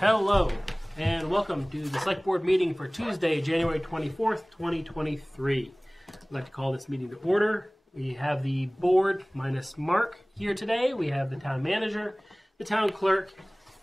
Hello, and welcome to the Select Board meeting for Tuesday, January 24th, 2023. I'd like to call this meeting to order. We have the board minus Mark here today. We have the town manager, the town clerk,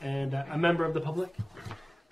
and uh, a member of the public.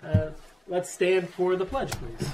Uh, let's stand for the pledge, please.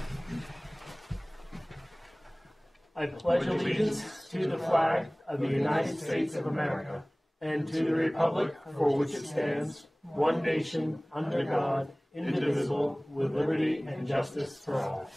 I pledge allegiance to the flag of the United States of America and to the republic for which it stands, one nation, under God, indivisible, with liberty and justice for all.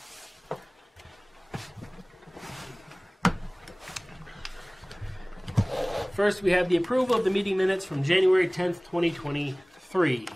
First, we have the approval of the meeting minutes from January 10th, 2023.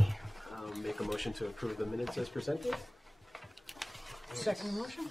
I'll make a motion to approve the minutes as presented. Second motion?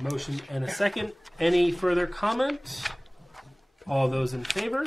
Motion and a second. Any further comment? All those in favor?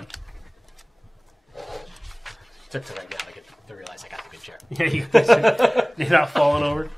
Took till right now to, get, to realize I got the good chair. Yeah, you you're not falling over.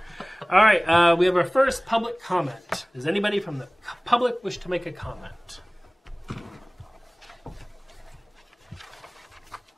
All right, uh, we have our first public comment. Does anybody from the public wish to make a comment?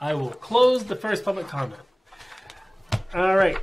I will close the first public comment. All right.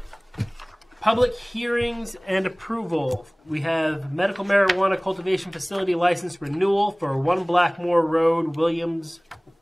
Public hearings and approval. We have medical marijuana cultivation facility license renewal for One Blackmore Road, Williams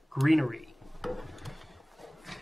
Greenery.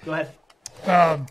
Go ahead. Um,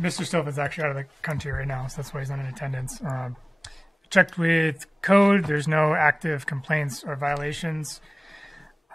Mr. Stoffin's actually out of the country right now, so that's why he's not in attendance. Um, checked with code. There's no active complaints or violations.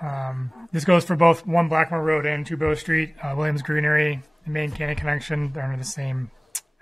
Um, this goes for both One Blackmore Road and Two Bow Street, uh, Williams Greenery, the main Cannon Connection. They're under the same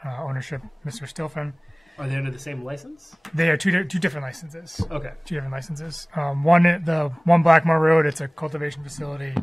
uh, ownership, Mr. Stilfen. Are they under the same license? They are two di- two different licenses. Okay. two different licenses. Um, one, the one Blackmore Road, it's a cultivation facility.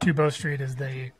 Two Bow Street is the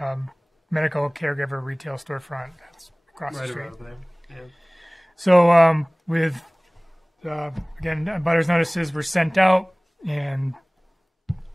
um, medical caregiver retail storefront that's across the street. around there. Yeah. So um, with uh, again, butters notices were sent out, and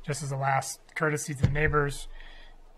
just as a last courtesy to the neighbors,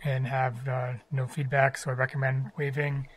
and have uh, no feedback. So I recommend waiving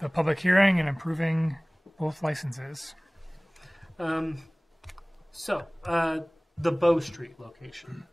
the public hearing and approving both licenses. Um, so, uh, the Bow Street location.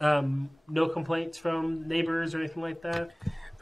Um, no complaints from neighbors or anything like that?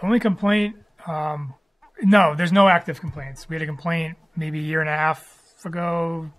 Only complaint, um, no, there's no active complaints. We had a complaint maybe a year and a half ago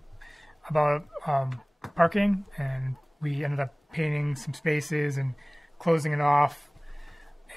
about um, parking, and we ended up painting some spaces and closing it off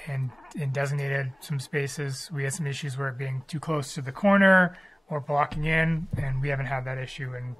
and, and designated some spaces. We had some issues where it being too close to the corner or blocking in, and we haven't had that issue in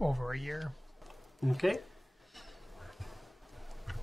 over a year. Okay.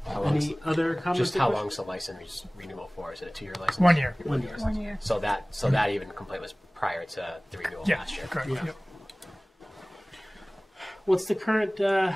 How long's, Any other comments? just or how questions? long's the license renewal for? Is it a two-year license? One year. One year. One year. So that so that even complaint was prior to the renewal Yeah, last year. correct. Yeah. Yep. What's the current uh,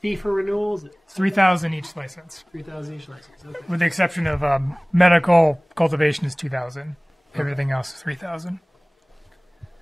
fee for renewals? Three thousand each license. Three thousand each license. Okay. with the exception of um, medical cultivation is 2000 everything else is 3000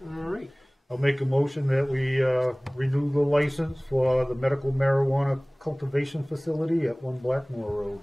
All right. I'll make a motion that we uh, renew the license for the medical marijuana cultivation facility at One Blackmore Road.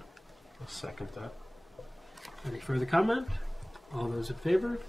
I'll second that. Any further comment? All those in favor?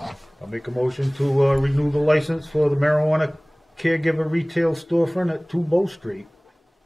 I'll make a motion to uh, renew the license for the marijuana caregiver retail storefront at Two Bow Street.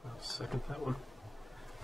I'll second that one.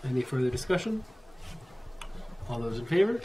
Any further discussion? All those in favor?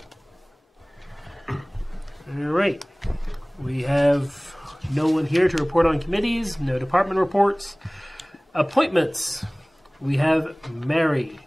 All right. We have no one here to report on committees, no department reports. Appointments. We have Mary.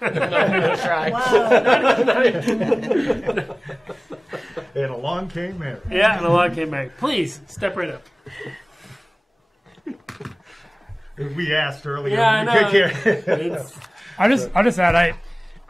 And along came Mary. Yeah, and along came Mary. Please step right up. We asked earlier. Yeah, I know. It's, i'll just i'll just add i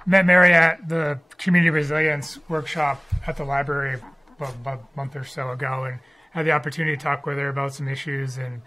met mary at the community resilience workshop at the library about, about a month or so ago and had the opportunity to talk with her about some issues and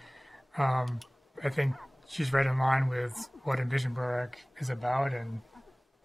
um, i think she's right in line with what envision berwick is about and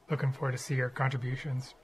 looking forward to see her contributions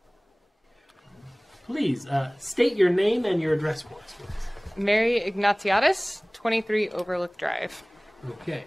please uh, state your name and your address for us. please. Mary Ignatiadis, 23 Overlook Drive. Okay.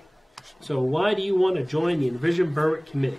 So, why do you want to join the Envision Berwick Committee?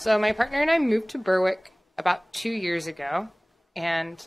So my partner and I moved to Berwick about two years ago, and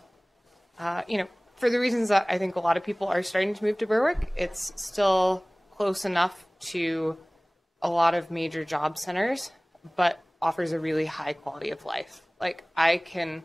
uh, you know, for the reasons that I think a lot of people are starting to move to Berwick, it's still close enough to a lot of major job centers, but offers a really high quality of life. Like I can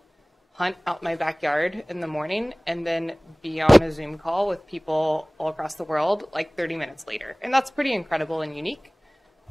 hunt out my backyard in the morning and then be on a Zoom call with people all across the world like 30 minutes later. And that's pretty incredible and unique.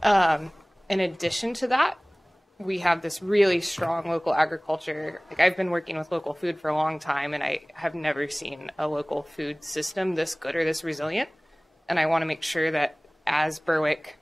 Um, in addition to that, we have this really strong local agriculture. Like I've been working with local food for a long time and I have never seen a local food system this good or this resilient. And I want to make sure that as Berwick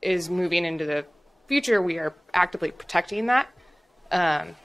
is moving into the future, we are actively protecting that. Um,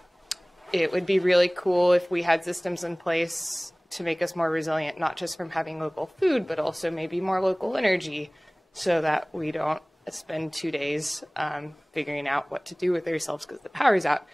it would be really cool if we had systems in place to make us more resilient, not just from having local food, but also maybe more local energy so that we don't spend two days um, figuring out what to do with ourselves because the power's out.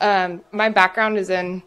Um, my background is in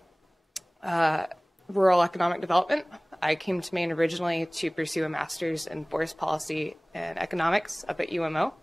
uh, rural economic development. I came to Maine originally to pursue a master's in forest policy and economics up at UMO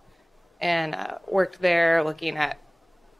and uh, worked there looking at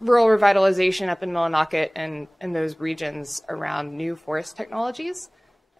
rural revitalization up in Millinocket and in those regions around new forest technologies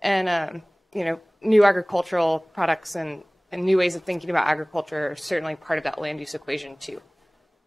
and um, you know new agricultural products and, and new ways of thinking about agriculture are certainly part of that land use equation too.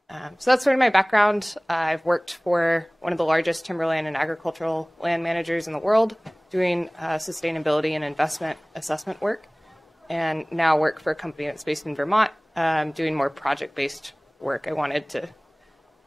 Um, so that's sort of my background. Uh, I've worked for one of the largest timberland and agricultural land managers in the world, doing uh, sustainability and investment assessment work, and now work for a company that's based in Vermont, um, doing more project-based work. I wanted to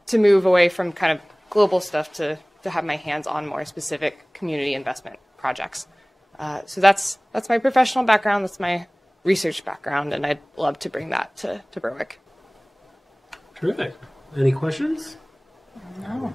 to move away from kind of global stuff to to have my hands on more specific community investment projects. Uh, so that's that's my professional background. That's my research background, and I'd love to bring that to to Berwick. Terrific. Any questions? No.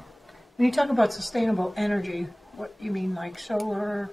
When you talk about sustainable energy, what you mean, like solar?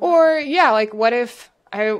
Or yeah, like what if I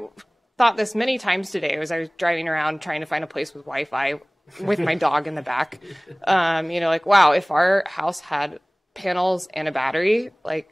thought this many times today as I was driving around trying to find a place with Wi-Fi with my dog in the back. Um, you know, like wow, if our house had panels and a battery, like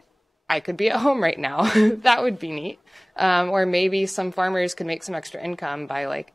I could be at home right now. that would be neat. Um, or maybe some farmers could make some extra income by like,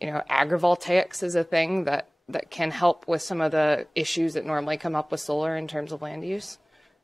you know, agrivoltaics is a thing that that can help with some of the issues that normally come up with solar in terms of land use.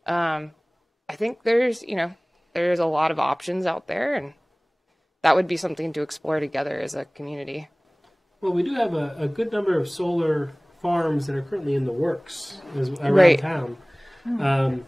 Um, I think there's, you know, there's a lot of options out there, and that would be something to explore together as a community. Well, we do have a, a good number of solar farms that are currently in the works as, around Right. town. Um,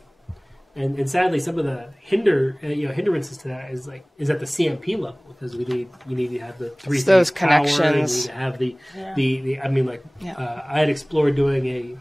and, and sadly, some of the hinder uh, you know hindrances to that is like is at the CMP level because we need you need to have the three It's those phase power, connections. You need to have the, Yeah. the the I mean like Yeah. uh, I had explored doing a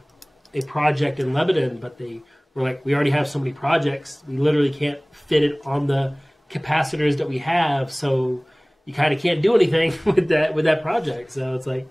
a project in Lebanon, but they were like we already have so many projects, we literally can't fit it on the capacitors that we have, so you kind of can't do anything with that with that project. So it's like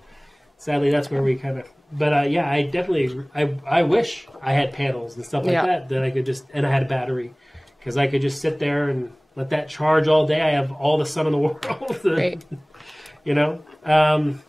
sadly that's where we kind of but uh, yeah i definitely. I, I wish i had panels and stuff like Yeah. that that i could just and i had a battery because i could just sit there and let that charge all day i have all the sun in the world Right. you know um,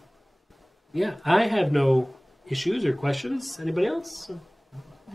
yeah i have no issues or questions anybody else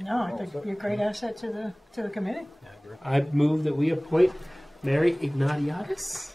No, I think you're a great asset to the to the committee. i move that we appoint mary ignatiadis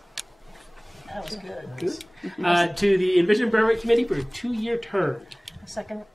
That was good. Good. uh, to the envision berwick committee for a two-year term Second,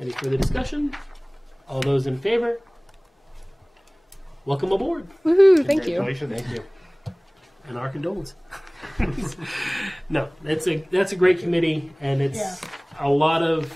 Any further discussion? All those in favor? Welcome aboard, Woohoo! Thank you. Thank you. and our condolences. no, that's a that's a great committee, and it's Yeah. a lot of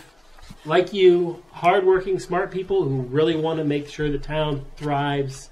like you, hardworking, smart people who really want to make sure the town thrives.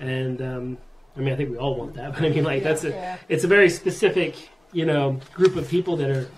And um, I mean, I think we all want that, but I mean, like that's a Yeah. it's a very specific, you know, group of people that are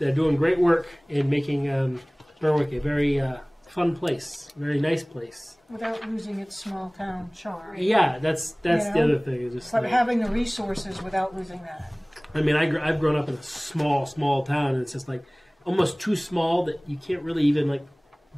that are doing great work in making um, Berwick a very uh, fun place, very nice place. without losing its small town charm. Yeah, that's that's You the know? other thing. Is just But like- having the resources without losing that. I mean, I gr- I've grown up in a small, small town, and it's just like almost too small that you can't really even like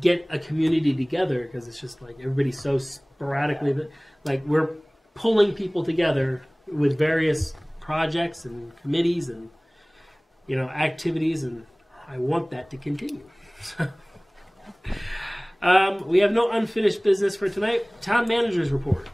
get a community together because it's just like everybody's so sporadically that like we're pulling people together with various projects and committees and you know activities, and I want that to continue. um, we have no unfinished business for tonight. Town managers report.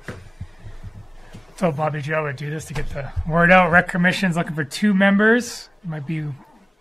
told Bobby Joe would do this to get the word out. Rec Commission's looking for two members. It might be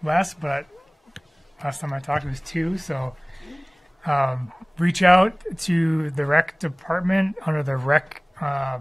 less, but last time I talked it was two. So um, reach out to the Rec Department under the Rec uh,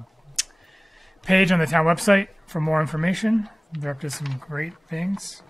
page on the town website for more information. They're up to some great things.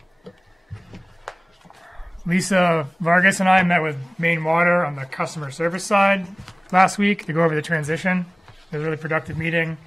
Lisa Vargas and I met with Maine Water on the customer service side. last week to go over the transition. It was a really productive meeting.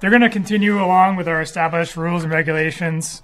They're going to continue along with our established rules and regulations,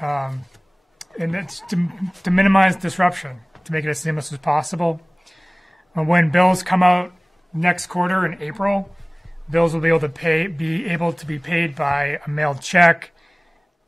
um, and it's to, to minimize disruption, to make it as seamless as possible. Uh, when bills come out next quarter in April, bills will be able to pay be able to be paid by a mailed check.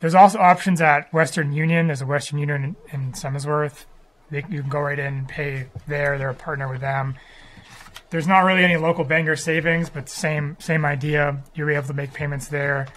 There's also options at Western Union. There's a Western Union in, in Somersworth. They, you can go right in and pay there. They're a partner with them. There's not really any local Bangor savings, but same same idea. You're able to make payments there,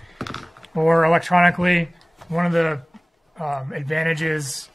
or electronically. One of the um, advantages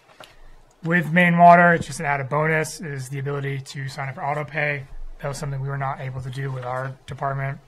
with Maine Water, it's just an added bonus, is the ability to sign up for auto pay. That was something we were not able to do with our department.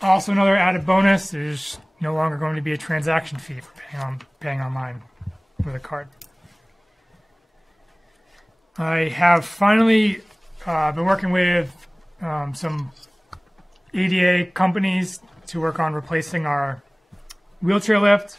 Also, another added bonus is no longer going to be a transaction fee for paying on paying online with a card. I have finally uh, been working with um, some ADA companies to work on replacing our wheelchair lift.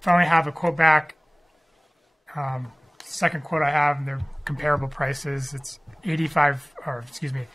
Finally, have a quote back. Um, second quote I have, and they're comparable prices. It's eighty-five, or excuse me,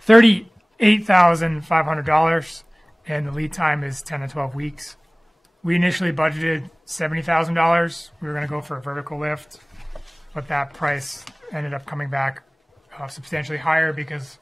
thirty-eight thousand five hundred dollars, and the lead time is ten to twelve weeks. We initially budgeted seventy thousand dollars. We were going to go for a vertical lift, but that price ended up coming back uh, substantially higher because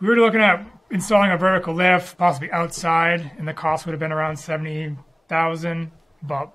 we were looking at installing a vertical lift, possibly outside, and the cost would have been around seventy thousand. But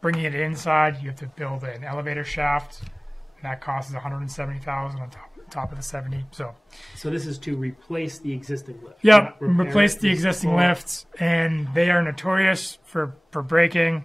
bringing it inside, you have to build an elevator shaft, and that cost is one hundred and seventy thousand on top top of the seventy. So, So this is to replace the existing lift. yep, replace the existing full- lifts, and they are notorious for for breaking.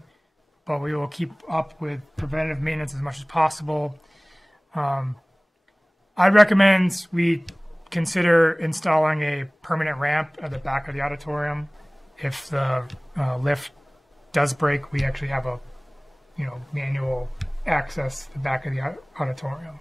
But we will keep up with preventative maintenance as much as possible. Um, I'd recommend we consider installing a permanent ramp at the back of the auditorium. If the uh, lift does break, we actually have a you know manual access to the back of the auditorium.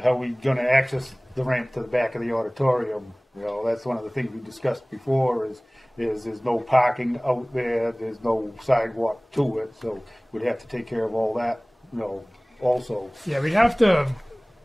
How we gonna access the ramp to the back of the auditorium? You know, that's one of the things we discussed before is, is there's no parking out there, there's no sidewalk to it, so we'd have to take care of all that, you know, also. Yeah, we'd have to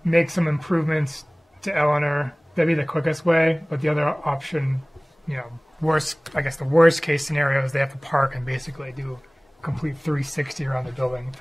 make some improvements to Eleanor. That'd be the quickest way. But the other option, you know, worst, I guess the worst case scenario is they have to park and basically do complete 360 around the building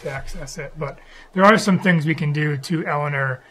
to, access it. But there are some things we can do to Eleanor.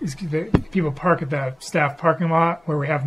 Is people park at the staff parking lot where we have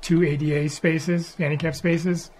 two ADA spaces, handicap spaces,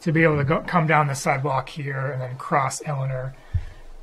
to be able to go, come down the sidewalk here and then cross Eleanor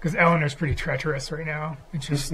because Eleanor's pretty treacherous right now. It's just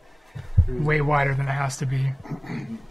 way wider than it has to be.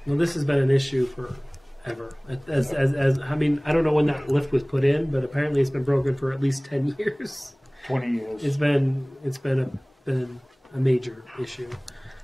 Well, this has been an issue forever. As, as, as, I mean, I don't know when that lift was put in, but apparently it's been broken for at least ten years. Twenty years. It's been it's been a been a major issue.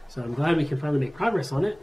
So I'm glad we can finally make progress on it.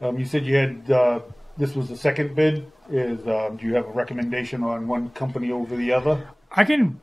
Um, you said you had, uh, this was the second bid, is, um, do you have a recommendation on one company over the other? I can.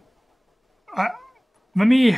I, let me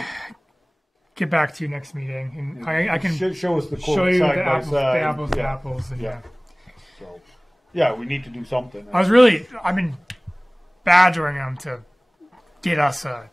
get back to you next meeting, and I, I can Show, show us the show quote you the by apples, the apples, to Yeah, apples, and Yeah. yeah. So, yeah, we need to do something. I was really, I've been badgering them to get us a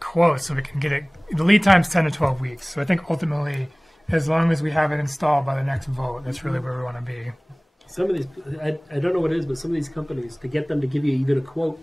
quote so we can get it. The lead time's 10 to 12 weeks. So I think ultimately, as long as we have it installed by the next vote, that's really where we want to be. Some of these, I, I don't know what it is, but some of these companies to get them to give you even a quote,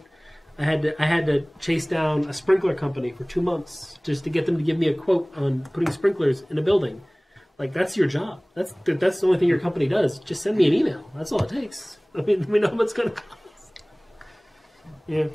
I had to I had to chase down a sprinkler company for two months just to get them to give me a quote on putting sprinklers in a building. Like that's your job. That's that's the only thing your company does. Just send me an email. That's all it takes. I mean, we know what's going to cost. Yeah.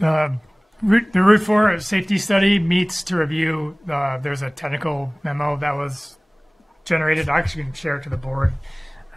Uh, the Route 4 safety study meets to review. Uh, there's a technical memo that was generated. I actually can share it to the board.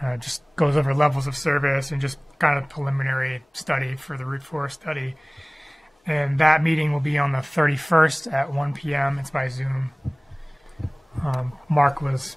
Uh, just goes over levels of service and just kind of preliminary study for the Route 4 study. And that meeting will be on the 31st at 1 p.m. It's by Zoom. Um, Mark was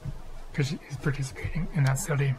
is participating in that study.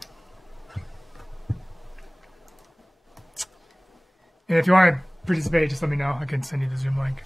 And if you want to participate, just let me know. I can send you the Zoom link.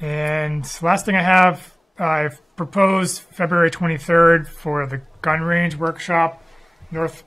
And last thing I have, I've proposed February 23rd for the gun range workshop. North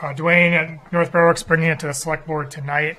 uh, Dwayne at North Berwick's bringing it to the select board tonight.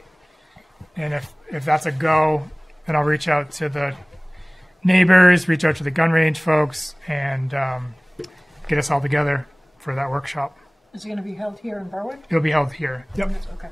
And if, if that's a go, then I'll reach out to the neighbors, reach out to the gun range folks, and um, get us all together for that workshop. Is it going to be held here in Berwick? It'll be held here. Yep. Okay.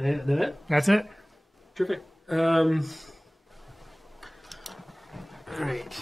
That it? That's it. Terrific. Um, all right.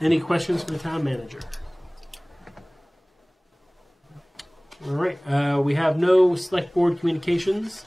Any questions for the town manager? All right. Uh, we have no select board communications.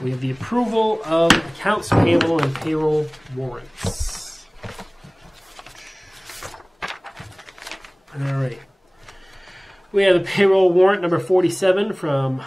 We have the approval of accounts payable and payroll warrants. All right. We have the payroll warrant number 47 from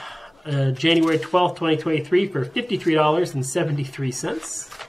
uh, January 12th, 2023 for $53.73.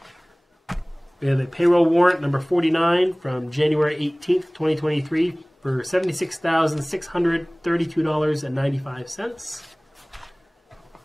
We have a payroll warrant number 49 from January 18th, 2023 for $76,632.95.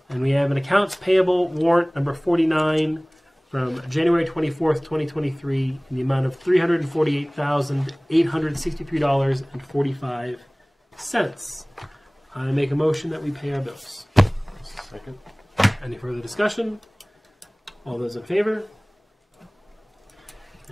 And we have an accounts payable warrant number 49 from January 24th, 2023 in the amount of $348,863.45. I make a motion that we pay our bills. Second. Any further discussion? All those in favor?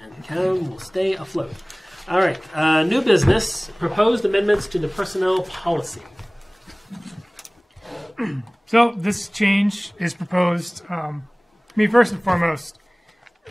And town will stay afloat. All right, uh, new business, proposed amendments to the personnel policy. So this change is proposed. Um, I mean, first and foremost,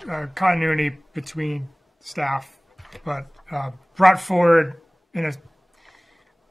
uh, continuity between staff, but uh, brought forward in a, I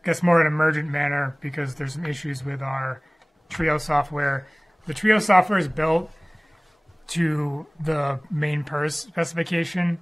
guess, more an emergent manner because there's some issues with our Trio software. The Trio software is built to the Maine PERS specification,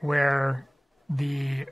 where the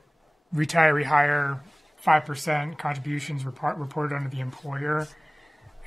retiree hire five percent contributions report, reported under the employer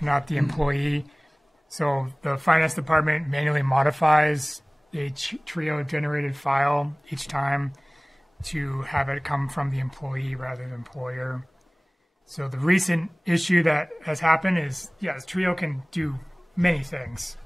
not the hmm. employee. So the finance department manually modifies a Trio generated file each time to have it come from the employee rather than employer. So the recent issue that has happened is yes, Trio can do many things.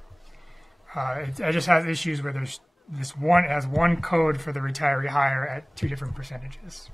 Uh, it, it just has issues where there's this one has one code for the retiree hire at two different percentages.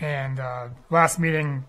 And uh, last meeting,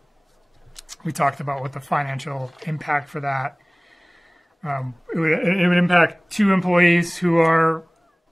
we talked about what the financial impact for that. Um, it, would, it would impact two employees who are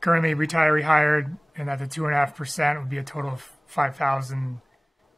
currently retiree hired, and that the two and a half percent would be a total of five thousand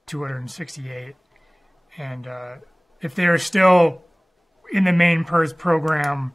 two hundred and sixty-eight. And uh, if they are still in the Maine PERS program,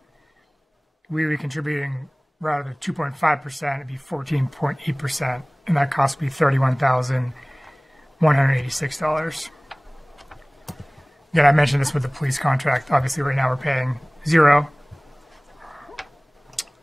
we would be contributing rather than two point five percent, it'd be fourteen point eight percent, and that cost would be thirty-one thousand one hundred eighty-six dollars. Again, I mentioned this with the police contract. Obviously, right now we're paying zero,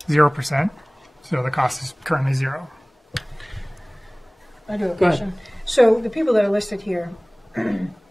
zero percent. So the cost is currently zero. I do have a Go ahead. question. So the people that are listed here,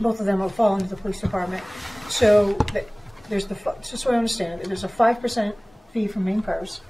both of them will fall into the police department. So th- there's the, fi- just so I understand it, there's a five percent fee from Maine PERS.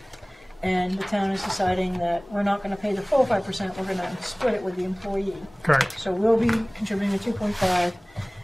And the town is deciding that we're not gonna pay the full five percent, we're gonna split it with the employee. Correct. So we'll be contributing the point five,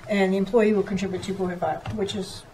and the employee will contribute two point five, which is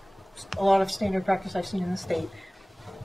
a lot of standard practice I've seen in the state.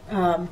Um,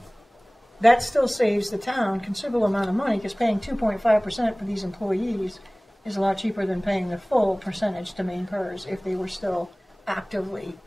That still saves the town considerable amount of money, because paying two point five percent for these employees is a lot cheaper than paying the full percentage to Maine PERS if they were still actively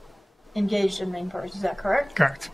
engaged in Maine PERS. Is that correct? Correct.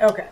Okay.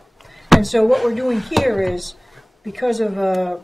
And so what we're doing here is, because of a,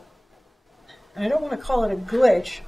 I don't want to call it a glitch,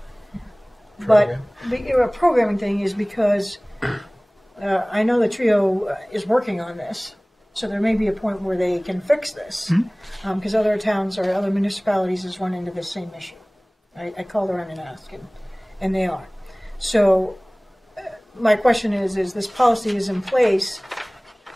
but the, a programming thing is because uh, I know the trio uh, is working on this, so there may be a point where they can fix this, because other towns or other municipalities has run into the same issue. I, I called around and asked, and, and they are. So uh, my question is, is this policy is in place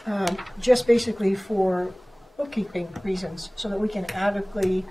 um, just basically for bookkeeping reasons, so that we can adequately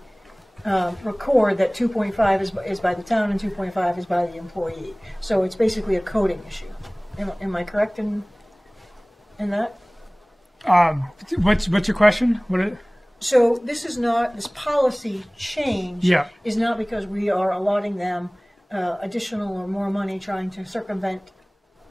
um, record that 2.5 is, is by the town and 2.5 is by the employee. So it's basically a coding issue. Am, am I correct in, in that? Um, what's what's your question? What? It, So this is not, this policy change Yeah. is not because we are allotting them uh, additional or more money trying to circumvent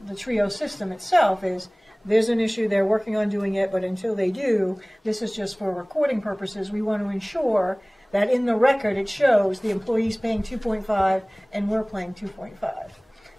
the TRIO system itself is, there's an issue, they're working on doing it, but until they do, this is just for recording purposes. We want to ensure that in the record, it shows the employee's paying 2.5 and we're paying 2.5.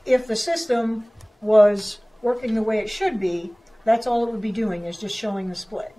If the system was working the way it should be, that's all it would be doing, is just showing the split.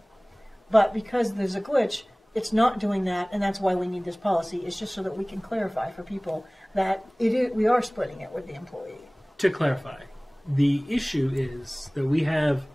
But because there's a glitch, it's not doing that, and that's why we need this policy. It's just so that we can clarify for people that it is, we are splitting it with the employee. to clarify, the issue is that we have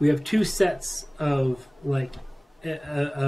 we have two sets of like uh,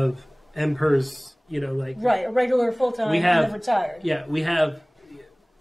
of emperors. you know, like Right, a regular full-time We have- retired. Yeah, we have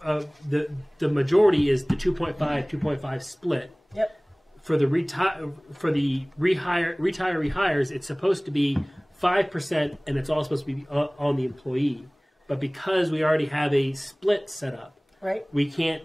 uh, the the majority is the 2.5 2.5 split. Yep. For the retire for the rehire retire rehires, it's supposed to be five percent, and it's all supposed to be on the employee. But because we already have a split set up, Right? we can't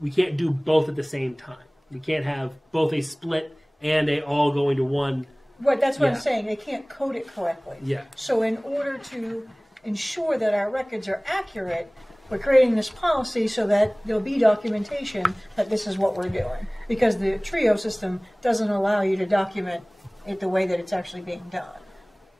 we can't do both at the same time. We can't have both a split and a all going to one. Right, that's what Yeah. I'm saying. They can't code it correctly. Yeah. So in order to ensure that our records are accurate, we're creating this policy so that there'll be documentation that this is what we're doing. Because the TRIO system doesn't allow you to document it the way that it's actually being done.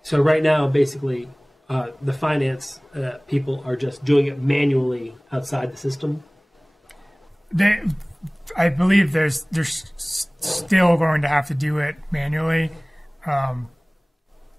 So right now, basically, uh, the finance uh, people are just doing it manually outside the system. They, I believe there's there's s- still going to have to do it manually, um,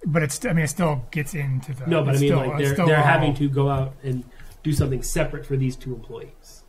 but it's I mean it still gets into the No, but I mean, still- like they're they're all- having to go out and do something separate for these two employees.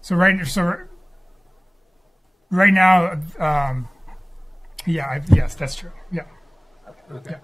So right so right now, um, yeah, I, yes, that's true. Yeah, Okay. Yeah.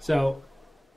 So,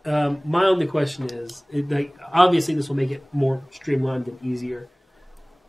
um, my only question is, it, like, obviously, this will make it more streamlined and easier.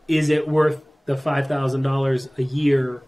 Is it worth the five thousand dollars a year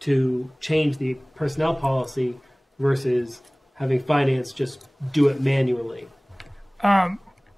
to change the personnel policy versus having finance just do it manually?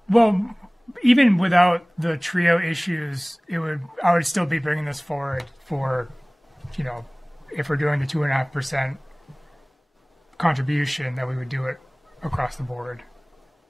Well, even without the trio issues, it would I would still be bringing this forward for, you know, if we're doing the two and a half percent contribution, that we would do it across the board.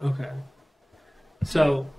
Okay. So,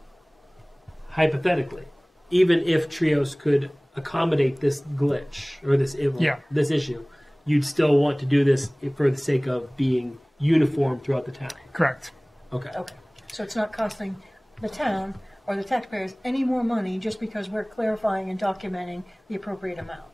hypothetically, even if trios could accommodate this glitch or this ill, Yeah. this issue, you'd still want to do this for the sake of being uniform throughout the town. Correct. Okay. Okay. So it's not costing the town or the taxpayers any more money just because we're clarifying and documenting the appropriate amount.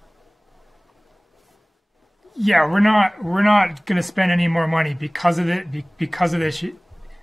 Yeah, we're not we're not going to spend any more money because of it because of this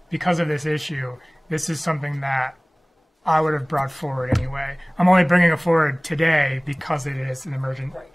because of this issue. This is something that I would have brought forward anyway. I'm only bringing it forward today because it is an emergent Right.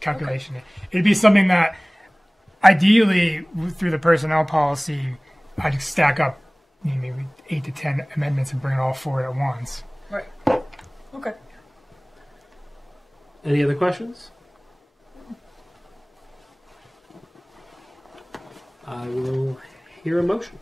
calculation. It'd be something that ideally through the personnel policy, I'd stack up maybe eight to ten amendments and bring it all forward at once. Right. Okay. Any other questions? I will hear a motion.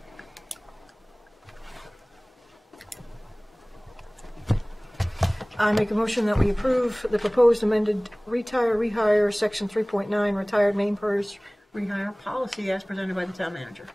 I make a motion that we approve the proposed amended retire, rehire, section 3.9, retired Maine PERS rehire policy as presented by the town manager.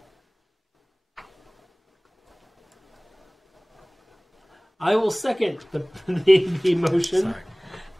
I will second the, the, the motion.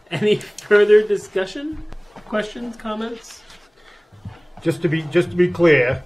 Any further discussion? Questions? Comments? Just to be, just to be clear,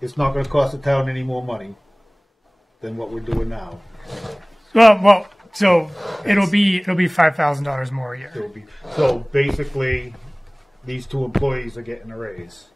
it's not gonna cost the town any more money than what we're doing now. Well, well, so it'll be it'll be five thousand dollars more a year. It will be, so basically, these two employees are getting a raise.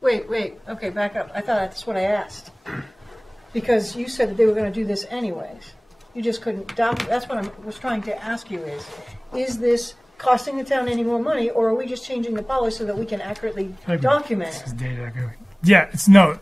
Wait, wait, okay, back up. I thought that's what I asked. Because you said that they were gonna do this anyways. You just couldn't doc, that's what I was trying to ask you is, is this costing the town any more money, or are we just changing the policy so that we can accurately document This it? is data. go- Yeah, it's no.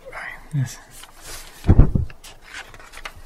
This,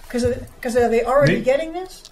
Because, because are they already Me- getting this?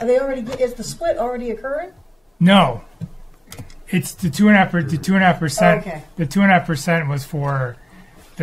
Are they already, get- is the split already occurring? no, it's the two and a half. per- The two and a half percent. Okay. The two and a half percent was for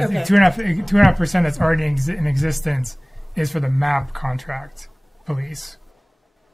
the, the Okay. two and a half. Two and a half percent that's already in, in existence is for the MAP contract police,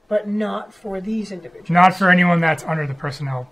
But not for these individuals? not for anyone that's under the personnel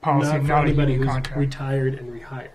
policy. Not for not anybody who's contract. retired and rehired.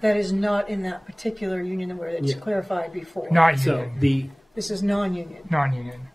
That is not in that particular union where it's Yeah. clarified before. not So union. the This is non-union. non-union.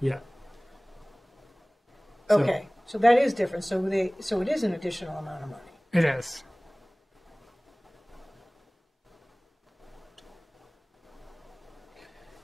yeah. So- Okay, so that is different. So they, so it is an additional amount of money. It is.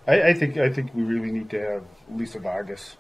I, I think, I think we really need to have Lisa Vargas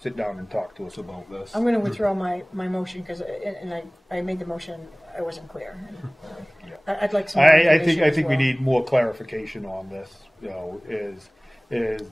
sit down and talk to us about this. I'm going to withdraw my, my motion because, and I, I made the motion, I wasn't clear. I- I'd like some. I, I think, I think we need more clarification on this, you know, is, is,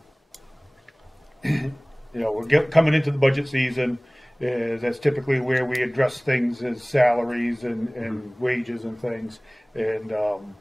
you know, we're get, coming into the budget season, is, that's typically where we address things as salaries and, and wages and things, and, um,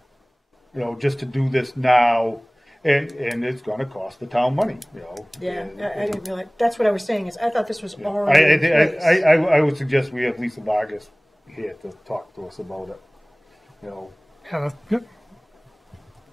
you know, just to do this now, and, and it's gonna cost the town money, you know. Yeah, And- I, I didn't realize, that's what I was saying, is I thought this was I, already I, in thi- I, place. I, I would suggest we have Lisa Vargas here to talk to us about it, you know, Yeah, that's good.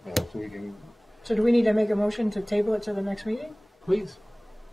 you know, so we can So do we need to make a motion to table it to the next meeting? Please.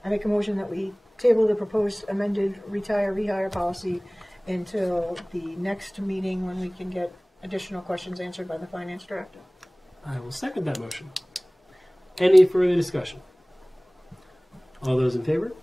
I make a motion that we table the proposed amended retire, rehire policy until the next meeting when we can get additional questions answered by the finance director. I will second that motion. Any further discussion? All those in favor?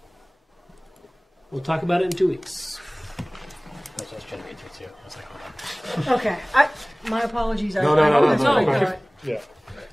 We'll talk about it in two weeks. I was just trying to read through too. I was like, hold on. Okay, I, my apologies. I- No, no, I- no, no, that's no, all I no. thought. Yeah,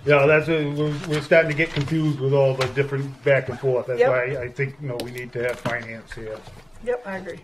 yeah, that's, a- we're, we're starting to get confused with all the different back and forth. That's Yep. why I think, you know, we need to have finance here. Yep, I agree.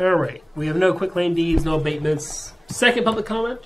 All right. We have no quitclaim deeds, no abatements. Second public comment.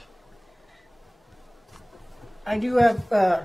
I do have, uh,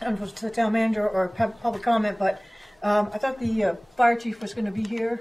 I don't know if to the town manager or pub- public comment, but um, I thought the uh, fire chief was going to be here.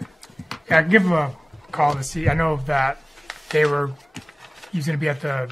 Yeah, give him a call to see. I know that they were. He's going to be at the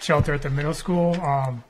shelter at the middle school. Um,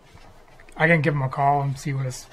I can give him a call and see what his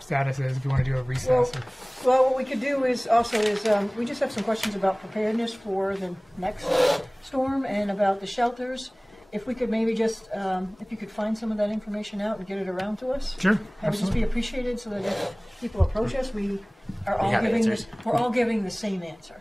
status is if you want to do a recess. Well- or, Well, what we could do is also is, um, we just have some questions about preparedness for the next storm and about the shelters. If we could maybe just, um, if you could find some of that information out and get it around to us, sure, that would just absolutely. be appreciated so that if people approach us, we are all have giving answers. this, we're all giving the same answer.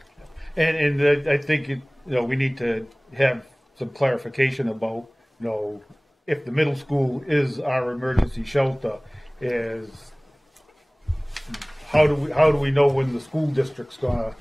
And, and uh, I think, it- you know, we need to have some clarification about, you know, if the middle school is our emergency shelter, is how do we, how do we know when the school district's gonna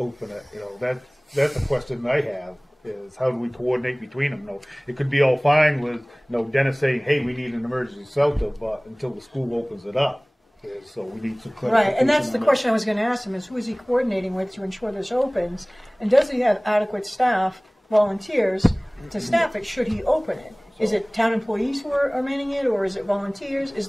open it? You know, that, that's a question I have, is how do we coordinate between them? You know, it could be all fine with, you know, Dennis saying, hey, we need an emergency shelter, but until the school opens it up. is- So we need some clarification. Right, and that's the question I was gonna ask him, is who is he coordinating with to ensure this opens? And does he have adequate staff, volunteers, to staff it, should he open it? Is it town employees who are, are manning it, or is it volunteers? Is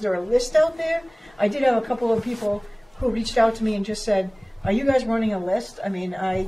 there a list out there? I did have a couple of people who reached out to me and just said, are you guys running a list? I mean, I,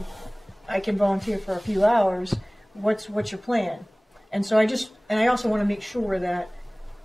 I can volunteer for a few hours, what's, what's your plan? And so I just, and I also wanna make sure that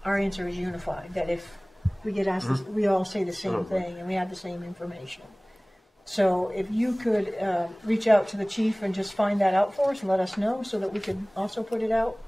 our answer is unified, that if we get asked, this, we all say the same thing and we have the same information. So if you could uh, reach out to the chief and just find that out for us and let us know so that we could also put it out.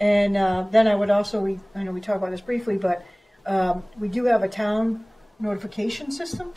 And uh, then I would also, we, I know we talked about this briefly, but um, we do have a town notification system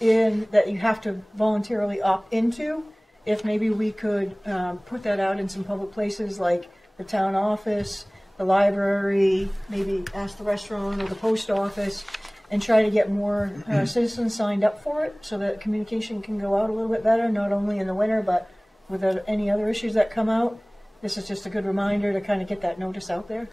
in that you have to voluntarily opt into. If maybe we could um, put that out in some public places like the town office, the library, maybe ask the restaurant or the post office, and try to get more uh, citizens signed up for it so that communication can go out a little bit better, not only in the winter, but with uh, any other issues that come out. This is just a good reminder to kind of get that notice out there.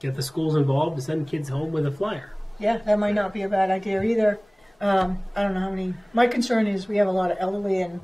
Get the schools involved to send kids home with a flyer. Yeah, that might not be a bad idea either. Um, I don't know how many. My concern is we have a lot of elderly, and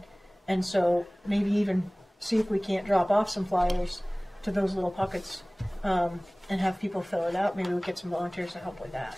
and so maybe even see if we can't drop off some flyers to those little pockets um, and have people fill it out. Maybe we get some volunteers to help with that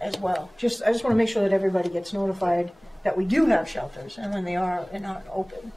as well. Just I just want to make sure that everybody gets notified that we do have shelters and when they are and aren't open.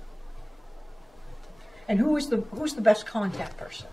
And who is the who's the best contact person?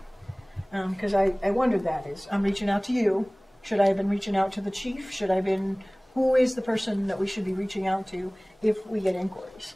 Because I, I wondered that is I'm reaching out to you. Should I have been reaching out to the chief? Should I have been who is the person that we should be reaching out to if we get inquiries?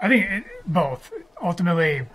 I think it, both. Ultimately,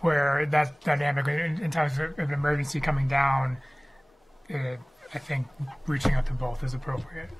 where that dynamic in, in times of an emergency coming down, uh, I think reaching out to both is appropriate.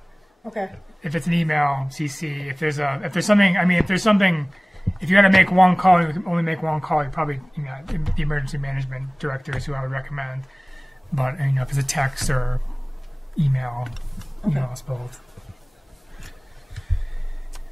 Okay. If it's an email, CC. If there's a if there's something, I mean, if there's something, if you got to make one call, you can only make one call. You probably you know the emergency management director is who I would recommend. But you know, if it's a text or email, email us both.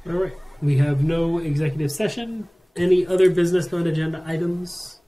All right. We have no executive session. Any other business non-agenda items?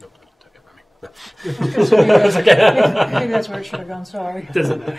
Nope, took it from me. Maybe that's where it should have gone. Sorry. Doesn't matter.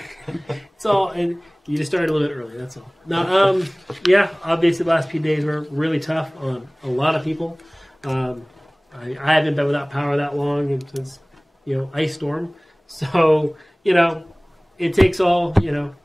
It's all, and you just started a little bit early. That's all. Now, um, yeah, obviously the last few days were really tough on a lot of people. Um, I, I haven't been without power that long since you know ice storm. So you know, it takes all you know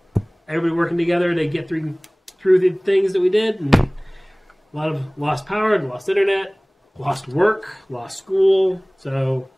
everybody working together to get through through the things that we did, and a lot of lost power and lost internet, lost work, lost school. So,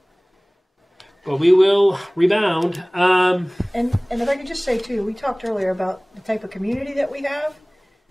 but we will rebound. Um, And, and if I could just say too, we talked earlier about the type of community that we have.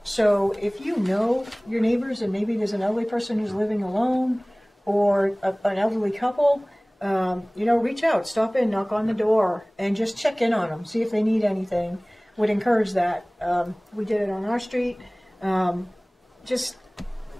So if you know your neighbors and maybe there's an elderly person who's living alone or a, an elderly couple, um, you know, reach out, stop in, knock on the door, and just check in on them, see if they need anything. Would encourage that. Um, we did it on our street. Um, just,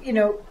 you know,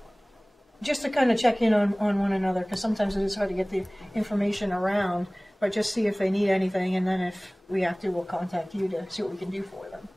just to kind of check in on, on one another because sometimes it is hard to get the information around. But just see if they need anything, and then if we have to, we'll contact you to see what we can do for them.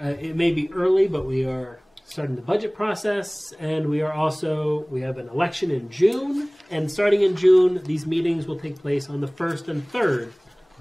Uh, it may be early, but we are starting the budget process, and we are also we have an election in June. And starting in June, these meetings will take place on the first and third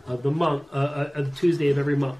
of the month, uh, uh, of Tuesday of every month.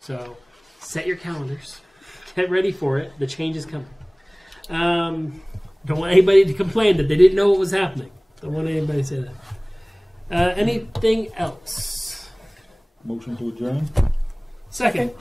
So set your calendars, get ready for it. The change is coming. Um, don't want anybody to complain that they didn't know what was happening. Don't want anybody to say that. Uh, anything else? Motion to adjourn? Second.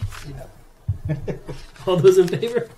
All those in favor?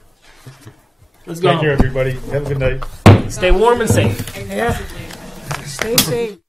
Let's go. Thank you, everybody. Have a good night. Stay warm and safe. Yeah. Stay safe.